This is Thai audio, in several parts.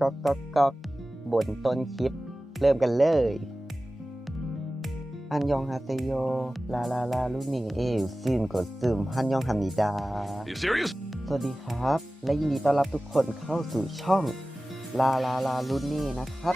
ก๊อกก๊อกก๊อกบนต้นคลิป เริ่มกันเลย อันยองฮาเซโย ลาลาลาลุนีเอลซินกดซึมฮันยองฮัมนิดา You serious? สวัสดีครับ และยินดีต้อนรับทุกคนเข้าสู่ช่อง ลาลาลาลุนี่นะครับ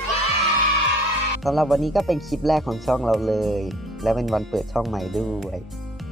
สำหรับวันนี้ก็เป็นคลิปแรกของช่องเราเลย และเป็นวันเปิดช่องใหม่ด้วย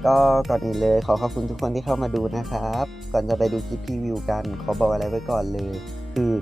ก็ก่อนอื่นเลยขอขอบคุณทุกคนที่เข้ามาดูนะครับ ก่อนจะไปดูคลิปพรีวิวกัน ขอบอกอะไรไว้ก่อนเลย คือ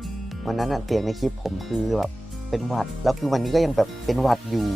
วันนั้นอะเสียงในคลิปผมคือแบบเป็นหวัด แล้วคือวันนี้ก็ยังแบบเป็นหวัดอยู่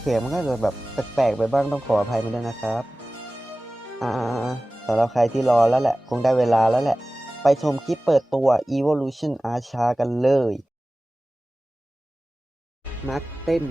เสียงมันก็จะแบบแปลกๆไปบ้างต้องขออภัยมาด้วยนะครับ อ่าสำหรับใครที่รอแล้วแหละ คงได้เวลาแล้วแหละ ไปชมคลิปเปิดตัว Evolution Archer กันเลย นักเต้น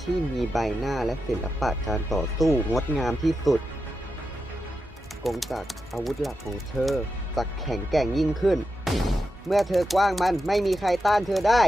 ที่มีใบหน้าและศิลปะการต่อสู้งดงามที่สุดกงจากอาวุธหลักของเธอจะแข็งแกร่งยิ่งขึ้น เมื่อเธอกว้างมันไม่มีใครต้านเธอได้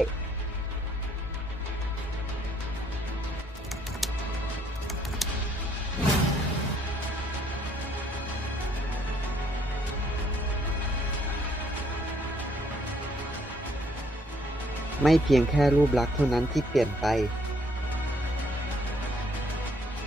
ไม่เพียงแค่รูปลักษณ์เท่านั้นที่เปลี่ยนไป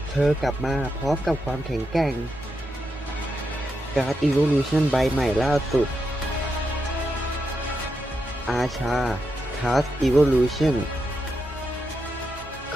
เธอกลับมาพร้อมกับความแข็งแกร่งการ์ด Evolution ใบใหม่ล่าสุด อาชา Cast Evolution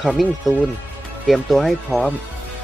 Coming soon เตรียมตัวให้พร้อม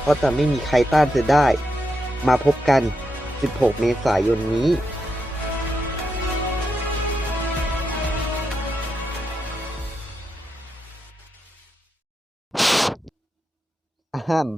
เพราะจะไม่มีใครต้านเธอได้ มาพบกัน 16 เมษายนนี้อะฮัม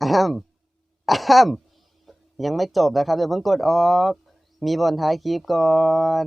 อะฮัมอะฮัมยังไม่จบนะครับเดี๋ยวเพิ่งกดออก มีบนท้ายคลิปก่อน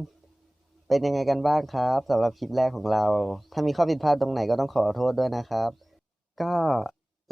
เป็นยังไงกันบ้างครับสำหรับคลิปแรกของเรา ถ้ามีข้อผิดพลาดตรงไหนก็ต้องขอโทษด้วยนะครับ ก็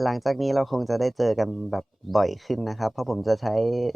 หลังจากนี้เราคงจะได้เจอกันแบบบ่อยขึ้นนะครับ เพราะผมจะใช้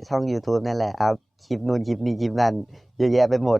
ช่อง YouTube นั่นแหละอัพคลิปนู่นคลิปนี้คลิปนั้นเยอะแยะไปหมด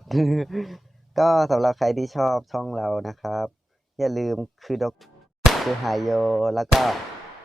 ก็สำหรับใครที่ชอบช่องเรานะครับ อย่าลืมคือดกคือหายโย แล้วก็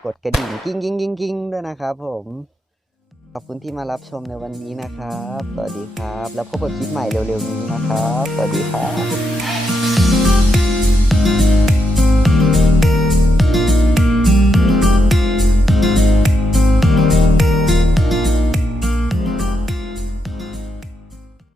กดกระดิ่งกิ้งกิ้งกิ้งกิ้งด้วยนะครับผม ขอบคุณที่มารับชมในวันนี้นะครับ สวัสดีครับ แล้วพบกับคลิปใหม่เร็วๆนี้นะครับ สวัสดีครับ